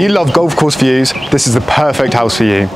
you love golf course views, this is the perfect house for you.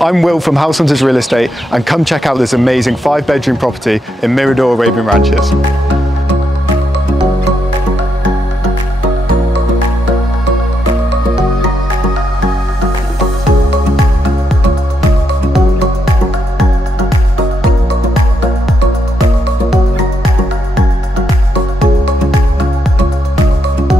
I'm Will from House Hunters Real Estate and come check out this amazing five bedroom property in Mirador Arabian Ranches.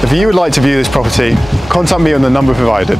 If you would like to view this property, contact me on the number provided.